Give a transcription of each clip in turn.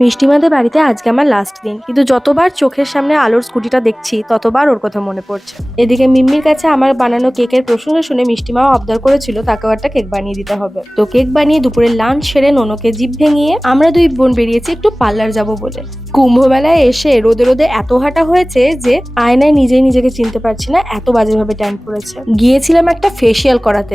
মিষ্টিমাদের বাড়িতে আজকে আমার লাস্ট দিন। কিন্তু যতবার চোখের সামনে আলোর স্কুটিটা দেখছি, ততবার ওর কথা মনে পড়ছে। এদিকে মিম্মির কাছে আমার বানানো কেকের প্রশংসা শুনে মিষ্টিমাও অবদার করেছিল তাকেও একটা কেক বানিয়ে দিতে হবে। তো কেক বানিয়ে দুপুরে লাঞ্চ সেরে নোনোকে জিভ ভেঙিয়ে আমরা দুই বোন বেরিয়েছি একটু পার্লার যাব বলে। কুম্ভমেলায় এসে রোদে রোদে এত হাঁটা হয়েছে যে আয়নায় নিজেই নিজেকে চিনতে পারছি না, এত বাজেভাবে ট্যান পড়েছে গিয়েছিলাম একটা ফেসিয়াল করাতে,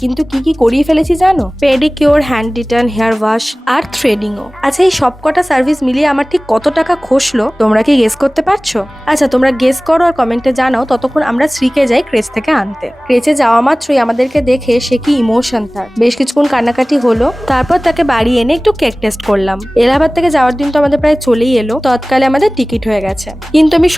কিন্তু কি কি করিয়ে ফেলেছি জানো? পেডিকিওর হ্যান্ড রিটার্ন হেয়ার ওয়াশ আর থ্রেডিংও আচ্ছা এই সবকটা সার্ভিস মিলিয়ে আমার ঠিক কত টাকা খসলো, তোমরা কি গেস করতে পারছ? আচ্ছা তোমরা গেস করো আর কমেন্টে জানাও ততক্ষণ আমরা শ্রীকে যাই ক্রেচ থেকে আনতে। ক্রেচে যাওয়া মাত্রই আমাদেরকে দেখে সে কি ইমোশন তার। বেশ কিছুক্ষণ কান্নাকাটি হলো, তারপর তাকে বাড়ি এনে একটু কেক টেস্ট করলাম। এলাহাবাদ থেকে যাওয়ার দিন তো আমাদের প্রায় চলেই এলো, তৎকালে আমাদের টিকিট হয়ে গেছে। কিন্তু আমি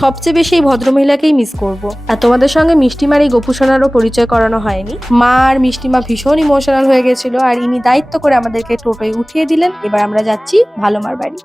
সবচেয়ে বেশি এই ভদ্রমহিলাকেই মিস করব। আর তোমাদের সঙ্গে মিষ্টিমার এই গোপুসোনারও পরিচয় করানো হয়নি। মা আর মিষ্টিমা ভীষণ ইমোশনাল হয়ে গেছিল আর ইনি দায়িত্ব করে আমাদেরকে টোটোয় উঠিয়ে দিলেন। এবার আমরা যাচ্ছি ভালো মার বাড়ি।